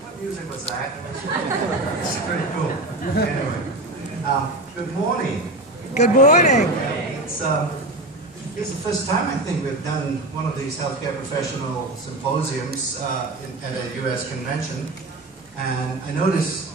What music was that? it's pretty cool. Anyway, um, good morning. Good morning. It's, um, it's the first time I think we've done one of these healthcare professional symposiums uh, in, at a U.S. convention, and I noticed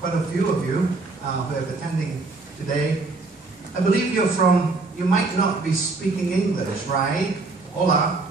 quite a few of you uh, who are attending today. I believe you're from. You might not be speaking English, right? Hola.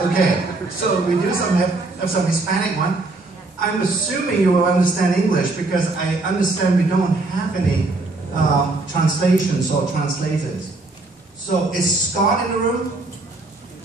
Okay, so we do some have, some Hispanic one. I'm assuming you will understand English because I understand we don't have any um, translations or translators. So is Scott in the room?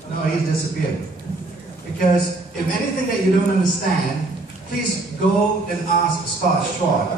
No, he's disappeared. Because if anything that you don't understand, please go and ask Scott Short.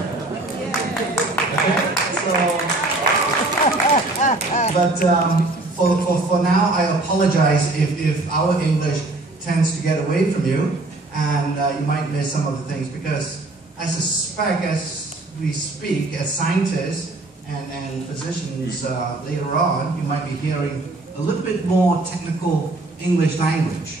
But um, for, for, for now, I apologize if, if our English tends to get away from you and uh, you might miss some of the things because I suspect as we speak, as scientists and, and physicians uh, later on, you might be hearing a little bit more technical English language,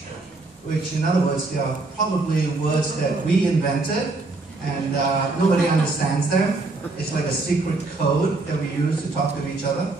which in other words, they are probably words that we invented and uh, nobody understands them. It's like a secret code that we use to talk to each other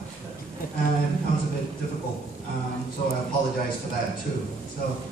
and it becomes a bit difficult. Um, so I apologize for that too. So,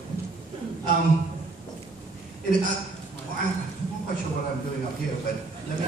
um, it, uh, well, I'm not quite sure what I'm doing up here, but let me.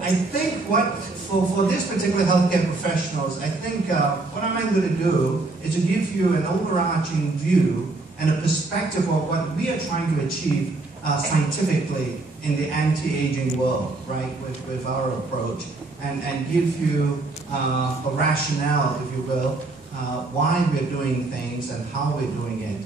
I think what for, for this particular healthcare professionals, I think uh, what I'm going to do is to give you an overarching view and a perspective of what we are trying to achieve uh, scientifically in the anti-aging world, right, with, with our approach, and, and give you uh, a rationale, if you will, uh, why we're doing things and how we're doing it.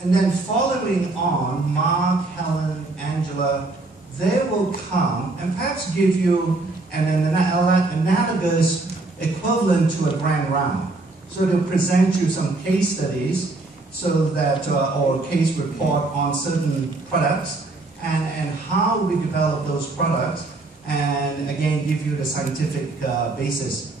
And then following on, Mark, Helen, Angela, they will come and perhaps give you an, an analogous equivalent to a grand round. So they'll present you some case studies so that, uh, or case report on certain products and, and how we develop those products and again give you the scientific uh, basis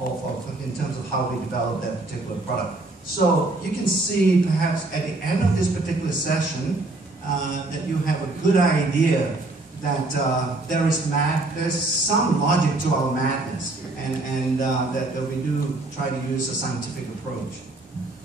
of, of, in terms of how we develop that particular product. So you can see perhaps at the end of this particular session uh, that you have a good idea that uh, there is mad, there's some logic to our madness and, and uh, that, that we do try to use a scientific approach.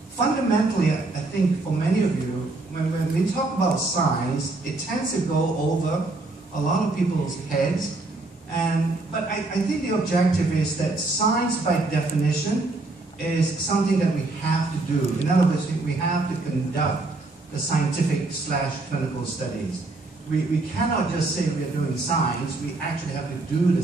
Fundamentally, I think for many of you, when, when we talk about science, it tends to go over a lot of people's heads. And, but I, I think the objective is that science by definition is something that we have to do. In other words, we have to conduct the scientific slash clinical studies. We, we cannot just say we're doing science, we actually have to do the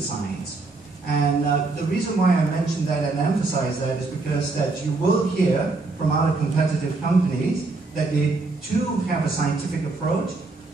science. And uh, the reason why I mention that and emphasize that is because that you will hear from other competitive companies that they too have a scientific approach,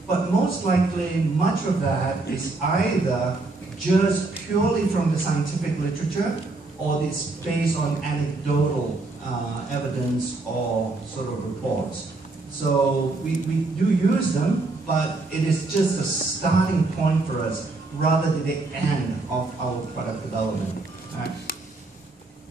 but most likely much of that is either just purely from the scientific literature or it's based on anecdotal uh, evidence or sort of reports. So we, we do use them, but it is just a starting point for us rather than the end of our product development.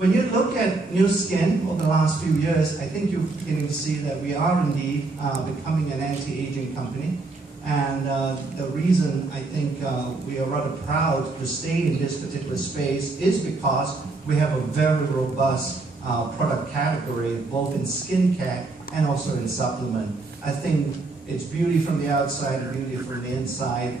When you look at Nu Skin over the last few years, I think you're beginning to see that we are indeed uh, becoming an anti-aging company. And uh, the reason I think uh, we are rather proud to stay in this particular space is because we have a very robust uh, product category, both in skincare and also in supplement. I think it's beauty from the outside and beauty from the inside,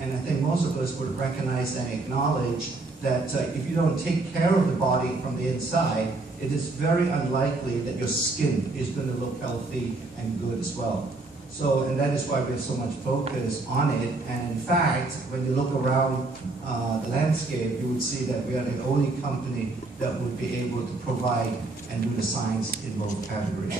and I think most of us would recognize and acknowledge that uh, if you don't take care of the body from the inside, it is very unlikely that your skin is going to look healthy and good as well. So, and that is why we have so much focus on it. And in fact, when you look around uh, the landscape, you would see that we are the only company that would be able to provide and do the science in both categories.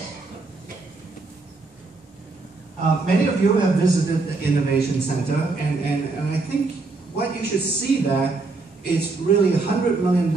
Uh, many of you have visited the Innovation Center, and, and, and I think what you should see there is really a $100 million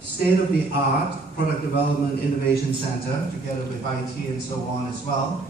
state-of-the-art product development innovation center, together with IT and so on as well.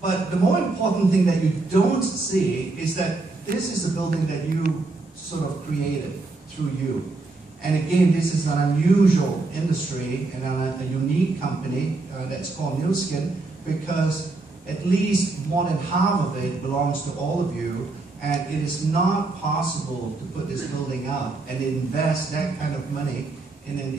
But the more important thing that you don't see is that this is a building that you sort of created through you. And again, this is an unusual industry and a, a unique company uh, that's called Nu Skin because at least more than half of it belongs to all of you and it is not possible to put this building up and invest that kind of money in an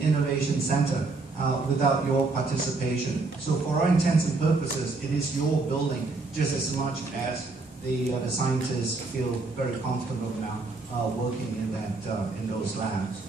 innovation center uh, without your participation. So for our intents and purposes, it is your building just as much as the, uh, the scientists feel very comfortable now uh, working in, that, uh, in those labs.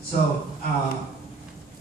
So uh,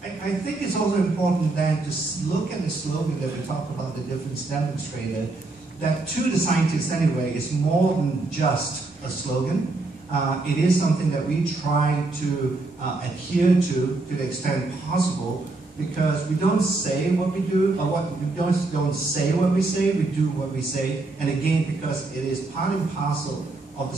I, I, think it's also important then to look at the slogan that we talked about, the difference demonstrated, that to the scientists anyway is more than just a slogan. Uh, it is something that we try to uh, adhere to to the extent possible because we don't say what we do, or what we don't, don't say what we say, we do what we say. And again, because it is part and parcel of the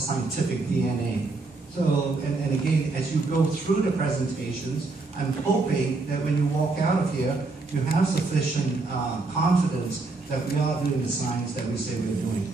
scientific DNA. So, and, and again, as you go through the presentations, I'm hoping that when you walk out of here, you have sufficient uh, confidence that we are doing the science that we say we're doing.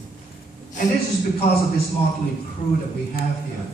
And this is because of this motley crew that we have here,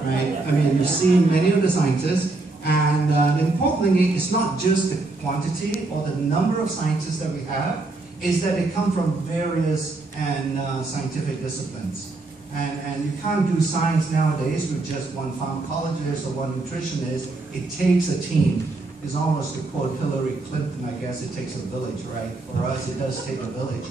right? I mean, you've seen many of the scientists, and uh, the important thing is not just the quantity or the number of scientists that we have, is that they come from various and uh, scientific disciplines. And, and you can't do science nowadays with just one pharmacologist or one nutritionist. It takes a team. It's almost to quote Hillary Clinton, I guess it takes a village, right? For us, it does take a village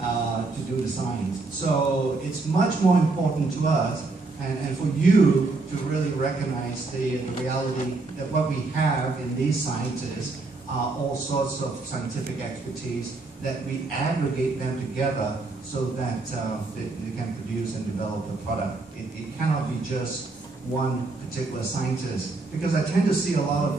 uh, to do the science. So it's much more important to us and, and for you to really recognize the, the reality that what we have in these scientists are all sorts of scientific expertise that we aggregate them together so that uh, they, they, can produce and develop a product. It, it, cannot be just one particular scientist because I tend to see a lot of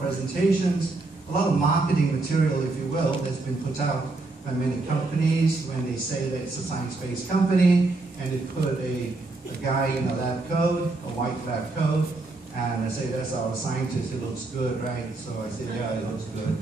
presentations, a lot of marketing material, if you will, that's been put out by many companies when they say that it's a science-based company and they put a, a guy in a lab coat, a white lab coat, and I say, that's our scientist, it looks good, right? So I say, yeah, it looks good.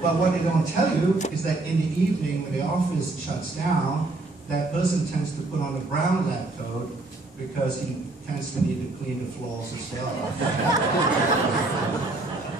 But what they don't tell you is that in the evening when the office shuts down, that person tends to put on a brown lab coat because he tends to need to clean the floors as well.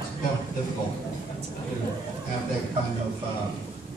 it's difficult to have that kind of uh,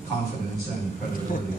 confidence and credibility.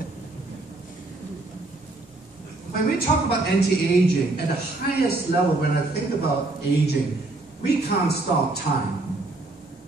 When we talk about anti-aging, at the highest level, when I think about aging, we can't stop time.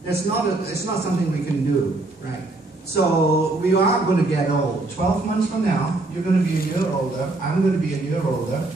It's not, a, it's not something we can do, right? So we are going to get old. 12 months from now, you're going to be a year older, I'm going to be a year older,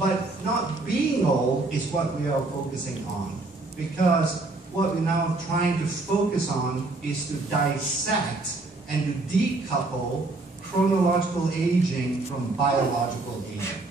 but not being old is what we are focusing on. Because what we're now trying to focus on is to dissect and to decouple chronological aging from biological aging.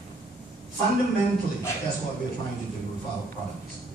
Fundamentally, that's what we're trying to do with our products.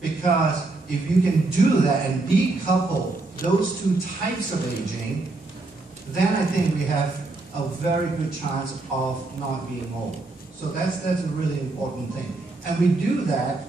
Because if you can do that and decouple those two types of aging, then I think we have a very good chance of not being old. So that's, that's a really important thing. And we do that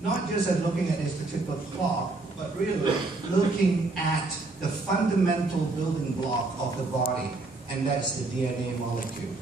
not just at looking at this particular clock, but really looking at the fundamental building block of the body, and that's the DNA molecule.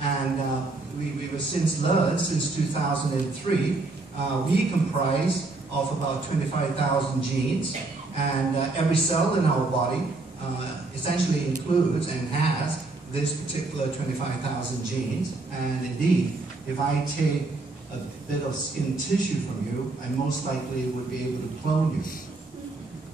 And uh, we, we were since learned, since 2003, uh, we comprise of about 25,000 genes, and uh, every cell in our body uh, essentially includes and has this particular 25,000 genes. And indeed, if I take a bit of skin tissue from you, I most likely would be able to clone you.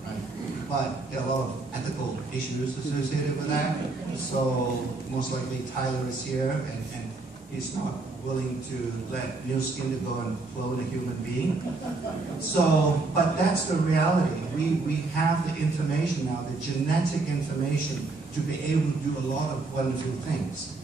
Right? But there are a lot of ethical issues associated with that. So most likely Tyler is here and, and he's not willing to let Nu Skin to go and clone a human being. So, but that's the reality. We, we have the information now, the genetic information, to be able to do a lot of wonderful things.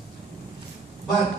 But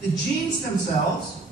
the genes themselves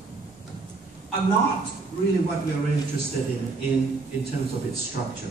are not really what we're interested in, in in terms of its structure.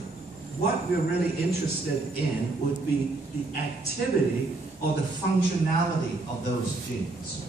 What we're really interested in would be the activity or the functionality of those genes.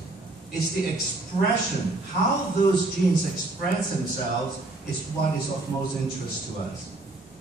It's the expression, how those genes express themselves is what is of most interest to us.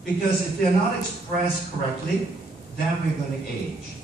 Because if they're not expressed correctly, then we're going to age.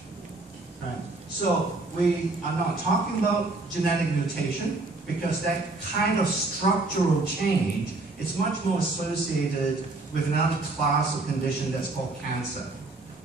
Right? So we are not talking about genetic mutation because that kind of structural change is much more associated with another class of condition that's called cancer.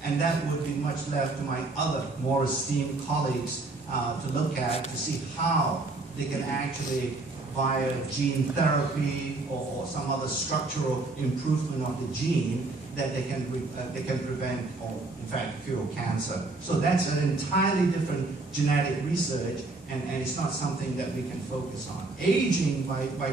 And that would be much left to my other more esteemed colleagues uh, to look at to see how they can actually, via gene therapy or, or some other structural improvement of the gene, that they can, uh, they can prevent or in fact cure cancer. So that's an entirely different genetic research and, and it's not something that we can focus on. Aging, by, by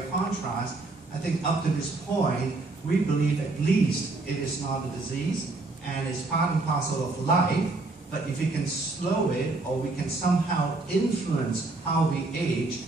contrast, I think up to this point, we believe at least it is not a disease and it's part and parcel of life, but if we can slow it or we can somehow influence how we age,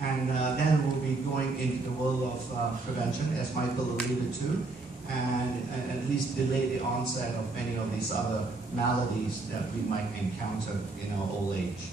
and uh, then we'll be going into the world of uh, prevention, as Michael alluded to, and, and, at least delay the onset of many of these other maladies that we might encounter in our old age.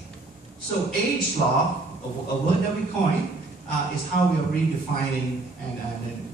So ageLOC, a, a word that we coined, uh, is how we are redefining and, and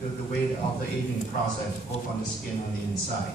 the, the way of the aging process, both on the skin and the inside.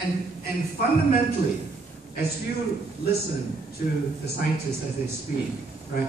And, and fundamentally, as you listen to the scientists as they speak, right,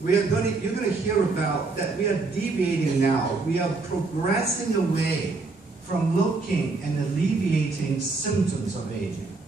we are going to, you're going to hear about that we are deviating now. We are progressing away from looking and alleviating symptoms of aging.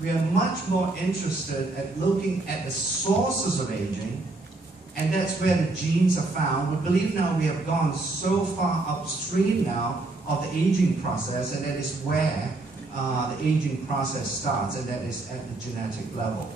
We are much more interested at looking at the sources of aging, and that's where the genes are found. We believe now we have gone so far upstream now of the aging process, and that is where uh, the aging process starts, and that is at the genetic level.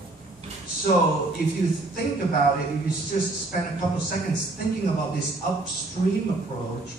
So if you think about it, if you just spend a couple seconds thinking about this upstream approach,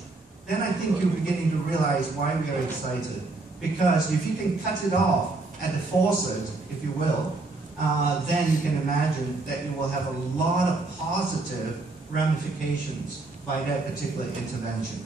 then I think you're beginning to realize why we are excited. Because if you can cut it off at the faucet, if you will, uh, then you can imagine that you will have a lot of positive ramifications by that particular intervention.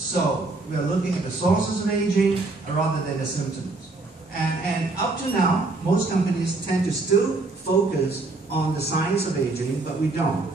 So we are looking at the sources of aging rather than the symptoms. And, and up to now, most companies tend to still focus on the science of aging, but we don't.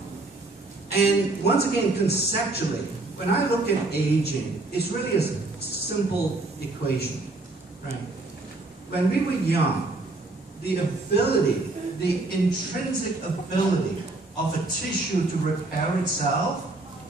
And once again, conceptually, when I look at aging, it's really a simple equation, right? When we were young, the ability, the intrinsic ability of a tissue to repair itself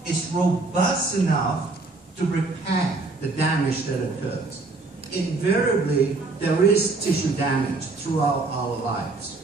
is robust enough to repair the damage that occurs. Invariably, there is tissue damage throughout our lives.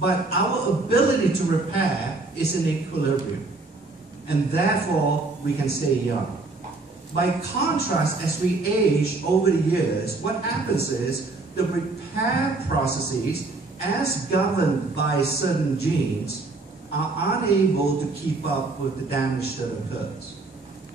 But our ability to repair is in equilibrium. And therefore, we can stay young. By contrast, as we age over the years, what happens is the repair processes, as governed by certain genes, are unable to keep up with the damage that occurs.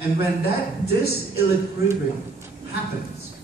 And when that disequilibrium happens,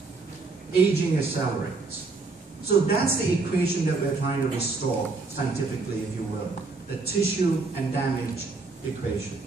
aging accelerates. So that's the equation that we're trying to restore scientifically, if you will, the tissue and damage equation.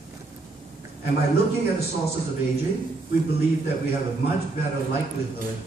And by looking at the sources of aging, we believe that we have a much better likelihood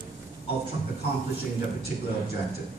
of accomplishing that particular objective.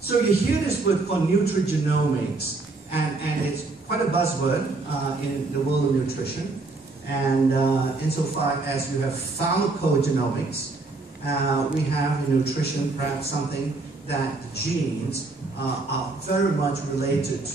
So you hear this word called nutrigenomics, and, and it's quite a buzzword uh, in the world of nutrition. And uh, insofar as you have pharmacogenomics, uh, we have in nutrition perhaps something that genes uh, are very much related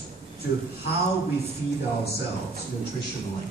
to how we feed ourselves nutritionally.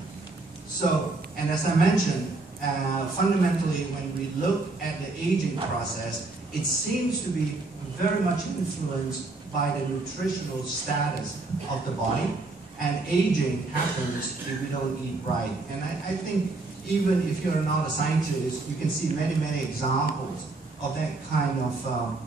So, and as I mentioned, uh, fundamentally when we look at the aging process, it seems to be very much influenced by the nutritional status of the body and aging happens if we don't eat right. And I, I think even if you're not a scientist, you can see many, many examples of that kind of, um,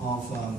of um,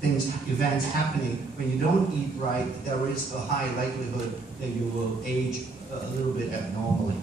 things, events happening. When you don't eat right, there is a high likelihood that you will age a little bit abnormally.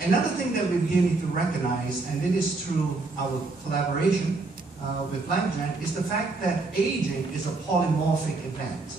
Another thing that we're beginning to recognize, and it is through our collaboration uh, with LifeGen, is the fact that aging is a polymorphic event.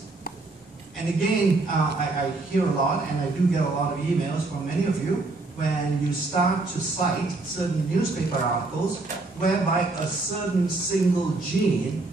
And again, uh, I, I, hear a lot, and I do get a lot of emails from many of you, when you start to cite certain newspaper articles whereby a certain single gene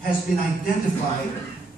has been identified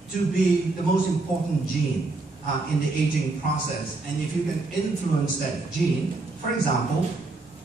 to be the most important gene uh, in the aging process. And if you can influence that gene, for example,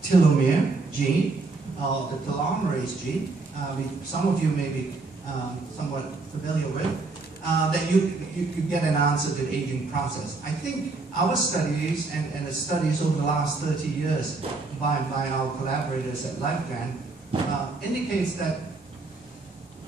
telomere gene, uh, the telomerase gene, uh, we, some of you may be um, somewhat familiar with, uh, that you, you, you get an answer to the aging process. I think our studies and, and the studies over the last 30 years by, by our collaborators at LifeGen uh, indicates that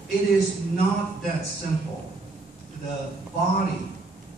it is not that simple. The body,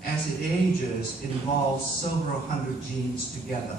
as it ages, involves several hundred genes together.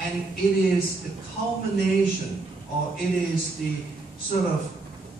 And it is the culmination, or it is the sort of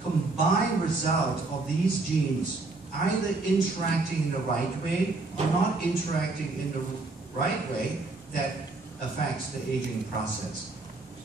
combined result of these genes either interacting in the right way or not interacting in the right way that affects the aging process.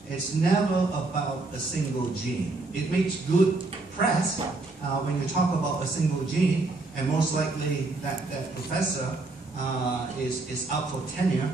It's never about a single gene. It makes good press uh, when you talk about a single gene, and most likely that, that professor uh, is, is up for tenure,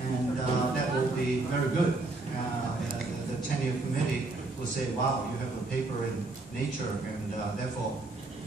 and uh, that will be very good. Uh, the, the, tenure committee will say, wow, you have a paper in Nature, and uh, therefore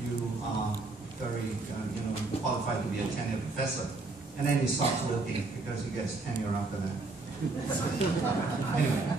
you very uh, you know, qualified to be a tenured professor. And then he stops looking because he gets tenure after that. anyway,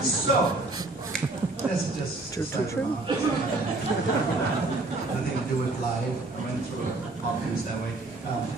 so that's just true, true, true. Nothing to do with live. I went through Hopkins that way. Um,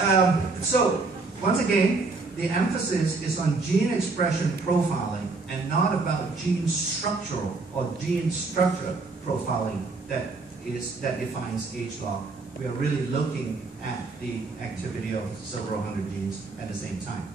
um, so once again, the emphasis is on gene expression profiling and not about gene structural or gene structure profiling that is that defines ageLOC we are really looking at the activity of several hundred genes at the same time.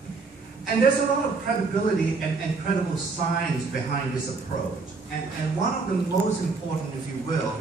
And there's a lot of credibility and, and credible science behind this approach. And, and one of the most important, if you will,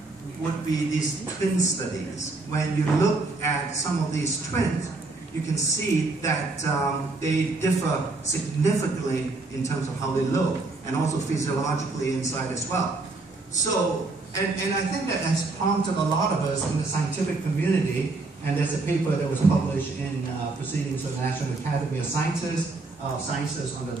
would be these twin studies. When you look at some of these twins, you can see that um, they differ significantly in terms of how they look and also physiologically inside as well. So and, and I think that has prompted a lot of us in the scientific community, and there's a paper that was published in uh, Proceedings of the National Academy of Sciences, uh, Sciences on the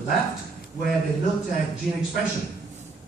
left, where they looked at gene expression,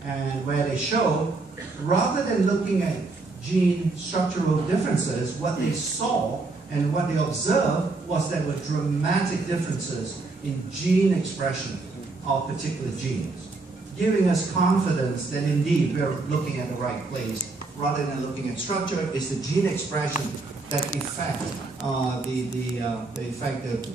and where they show, rather than looking at gene structural differences, what they saw and what they observed was there were dramatic differences in gene expression of particular genes giving us confidence that indeed we're looking at the right place rather than looking at structure. It's the gene expression that effect uh, the, the, uh, the effect that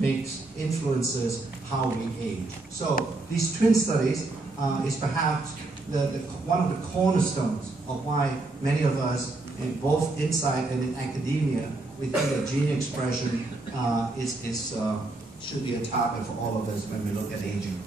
makes influences how we age. So these twin studies uh, is perhaps the, the, one of the cornerstones of why many of us, in both inside and in academia, we think that gene expression uh, is, is, uh, should be a target for all of us when we look at aging.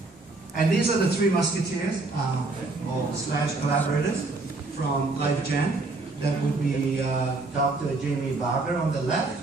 And these are the three musketeers, uh, or slash collaborators from LifeGen. That would be uh, Dr. Jamie Barger on the left,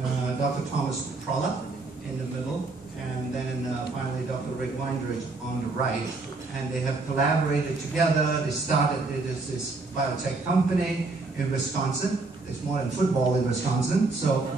uh, Dr. Tomas Prolla in the middle, and then uh, finally Dr. Rick Weindruch on the right. And they have collaborated together. They started this, this biotech company in Wisconsin. There's more than football in Wisconsin. So,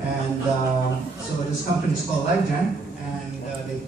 and um, so this company is called LifeGen, and uh, they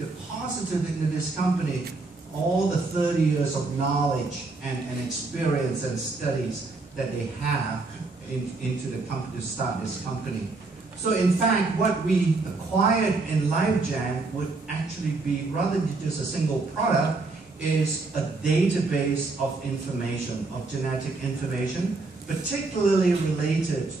deposited into this company all the 30 years of knowledge and, and experience and studies that they have in, into the company to start this company. So in fact, what we acquired in LifeGen would actually be, rather than just a single product, is a database of information, of genetic information, particularly related to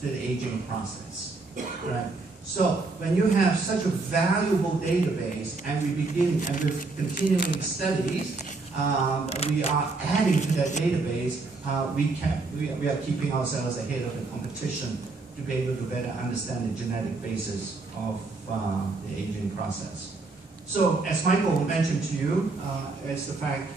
the aging process. Right? So when you have such a valuable database and we begin and with continuing studies, um, we are adding to that database, uh, we, can, we, we, are keeping ourselves ahead of the competition to be able to better understand the genetic basis of uh, the aging process. So as Michael mentioned to you, uh, it's the fact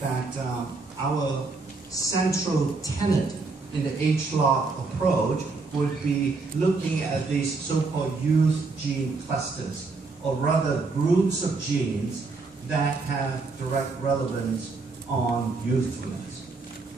that uh, our central tenet in the ageLOC approach would be looking at these so-called youth gene clusters, or rather groups of genes that have direct relevance on youthfulness.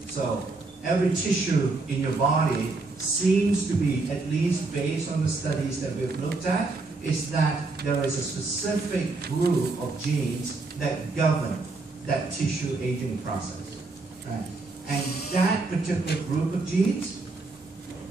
So every tissue in your body seems to be, at least based on the studies that we've looked at, is that there is a specific group of genes that govern that tissue aging process. Right? And that particular group of genes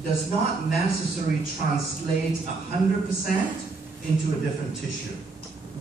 does not necessarily translate 100% into a different tissue.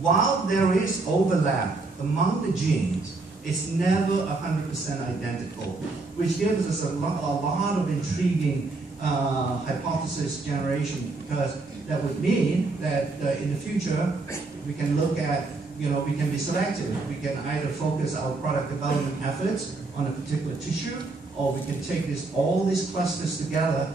While there is overlap among the genes, It's never 100% identical, which gives us a lot, a lot of intriguing uh, hypothesis generation because that would mean that uh, in the future we can look at, you know, we can be selective. We can either focus our product development efforts on a particular tissue or we can take this, all these clusters together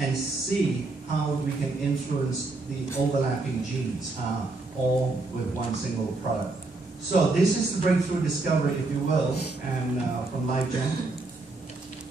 and see how we can influence the overlapping genes uh, all with one single product. So this is the breakthrough discovery, if you will, and uh, from LifeGen.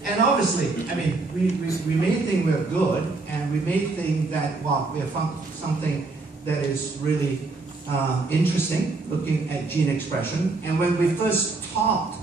And obviously, I mean, we, we, we may think we're good, and we may think that, well, we have found something that is really uh, interesting, looking at gene expression. And when we first talked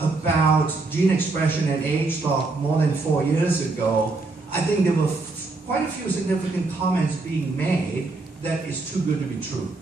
about gene expression and ageLOC more than four years ago, I think there were quite a few significant comments being made that is too good to be true.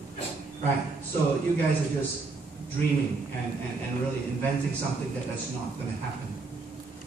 Right? So you guys are just dreaming and, and, and really inventing something that that's not going to happen.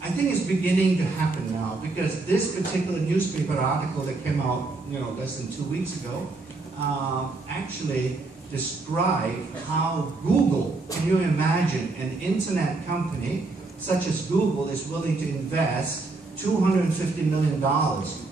I think it's beginning to happen now because this particular newspaper article that came out, you know, less than two weeks ago, uh, actually described how Google, can you imagine an internet company such as Google is willing to invest $250 million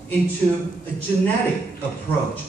into a genetic approach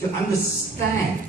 to understand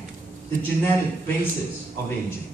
the genetic basis of aging.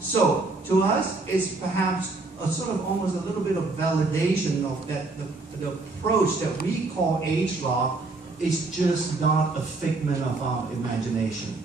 So, to us, it's perhaps a sort of almost a little bit of validation of that the, the approach that we call ageLOC is just not a figment of our imagination.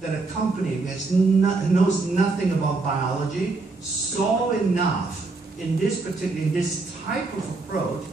That a company that knows nothing about biology saw enough in this particular in this type of approach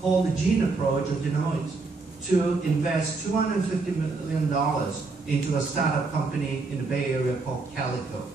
called the gene approach of genoids to invest $250 million into a startup company in the Bay Area called Calico,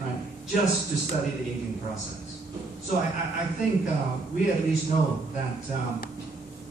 right? Just to study the aging process. So I, I, I think uh, we at least know that um,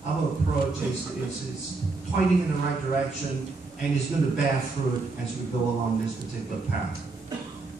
our approach is, is, is pointing in the right direction and is going to bear fruit as we go along this particular path.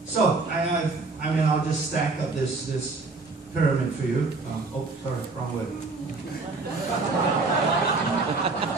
So I, i I mean, I'll just stack up this, this pyramid for you. Um, oh, sorry, wrong way.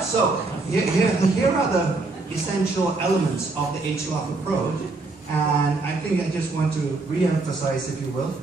so here, here, are the essential elements of the ageLOC approach. And I think I just want to re-emphasize, if you will,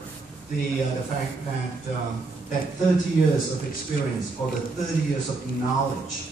the, uh, the fact that, um, that 30 years of experience or the 30 years of knowledge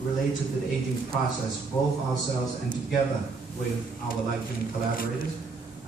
related to the aging process, both ourselves and together with our LifeGen collaborators,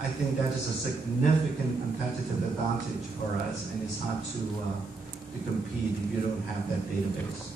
I think that is a significant competitive advantage for us, and it's hard to, uh, to compete if you don't have that database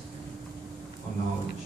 of knowledge.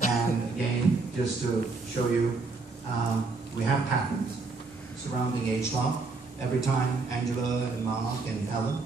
And again, just to show you, um, we have patents surrounding ageLOC. Every time Angela and Mark and Ellen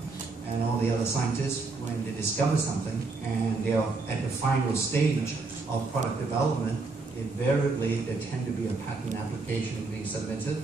and all the other scientists, when they discover something and they are at the final stage of product development, invariably there tend to be a patent application being submitted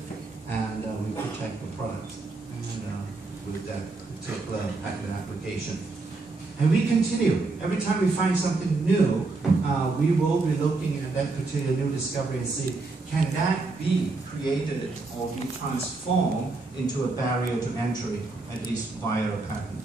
and uh, we protect the product and, uh, with that particular patent application. And we continue. Every time we find something new, uh, we will be looking at that particular new discovery and see, can that be created or be transformed into a barrier to entry, at least via a patent?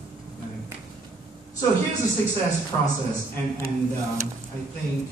So here's the success process, and, and um, I think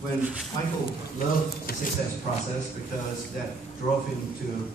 when Michael loved the success process because that drove him to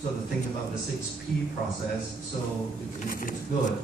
sort of think about the 6P process, so it, it, it's good.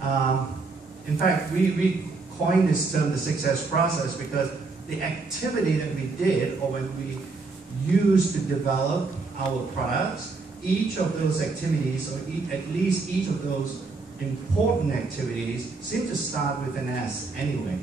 Um, in fact, we, we coined this term the success process because the activity that we did or when we used to develop our products, each of those activities, or at least each of those important activities, seem to start with an S anyway.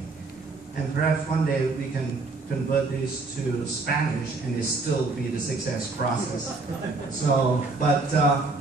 And perhaps one day we can convert this to Spanish and it still be the success process. so, but uh,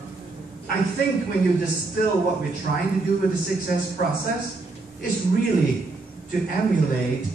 I think when you distill what we're trying to do with the success process, it's really to emulate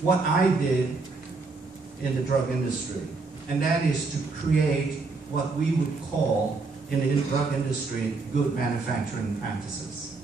what I did in the drug industry. And that is to create what we would call in the drug industry good manufacturing practices.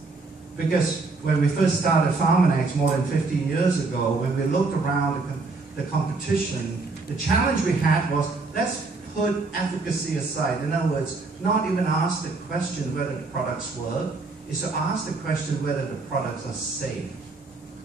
Because when we first started Pharmanex more than 15 years ago, when we looked around the, the competition, the challenge we had was let's put efficacy aside. In other words, not even ask the question whether the products work, is to ask the question whether the products are safe.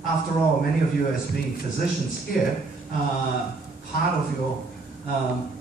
After all, many of you as being physicians here, uh, part of your um,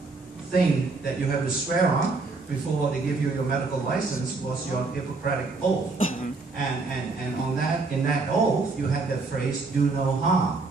thing that you have to swear on before they give you your medical license was your Hippocratic oath. And, and, and on that, in that oath, you had the phrase, do no harm.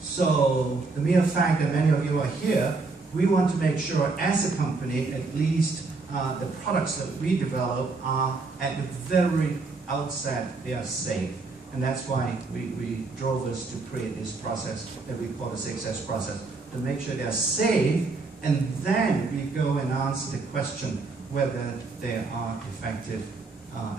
So the mere fact that many of you are here, we want to make sure as a company, at least uh, the products that we develop are at the very outset, they are safe. And that's why we, we drove us to create this process that we call the 6S process, to make sure they're safe, and then we go and answer the question whether they are effective uh,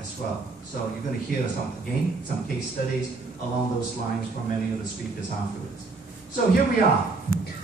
as well. So you're going to hear some, again, some case studies along those lines from many of the speakers afterwards. So here we are,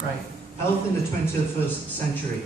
right? Health in the 21st century.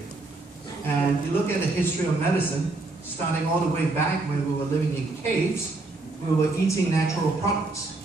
And you look at the history of medicine, starting all the way back when we were living in caves, we were eating natural products.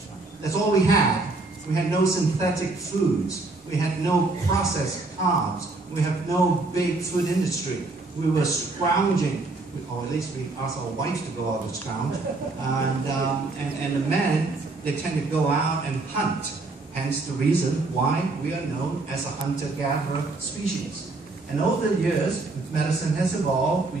That's all we had. We had no synthetic foods. We had no processed carbs. We have no big food industry. We were scrounging, or at least we asked our wives to go out and scrounge. And, um, and, and the men, they tend to go out and hunt. Hence the reason why we are known as a hunter-gatherer species. And over the years, medicine has evolved. We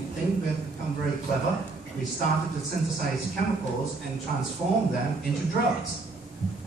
think we've become very clever. We started to synthesize chemicals and transform them into drugs.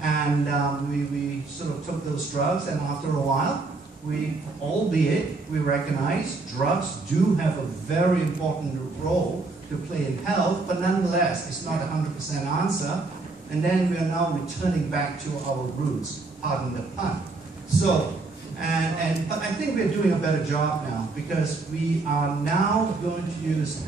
And um, we, we sort of took those drugs, and after a while, we, albeit we recognize drugs do have a very important role to play in health, but nonetheless, it's not a 100% answer. And then we are now returning back to our roots, pardon the pun. So, and, and but I think we're doing a better job now because we are now going to use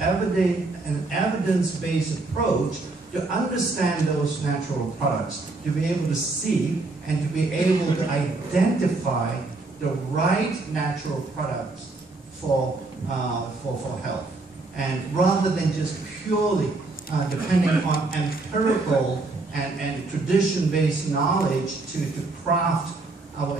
evidence, an evidence-based approach to understand those natural products, to be able to see and to be able to identify the right natural products for, uh, for, for health. And rather than just purely uh, depending on empirical and, and tradition-based knowledge to, to craft our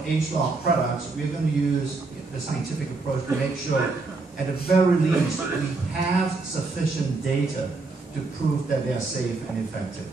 ageLOC products, we're going to use the scientific approach to make sure, at the very least, we have sufficient data to prove that they're safe and effective.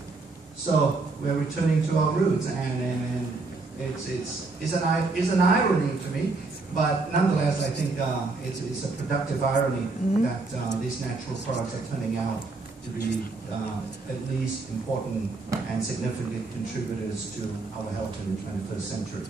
So we're returning to our roots, and, and, and it's, it's, it's, an, it's an irony to me, but nonetheless, I think uh, it's, it's a productive irony mm -hmm. that uh, these natural products are turning out to be uh, at least important and significant contributors to our health in the 21st century.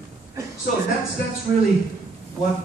So that's, that's really what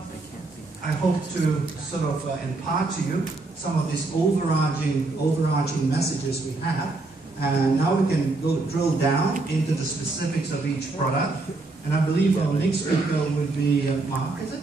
I hope to sort of uh, impart to you, some of these overarching, overarching messages we have. And now we can go drill down into the specifics of each product. And I believe our next speaker would be uh, Mark, is it?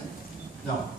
No.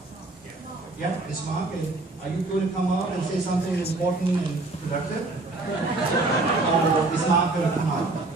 Yeah, it's Mark. Are you going to come out and say something important and productive? or is Mark going to come out?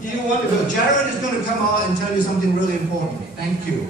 You want to go. Jared is going to come out and tell you something really important. Thank you.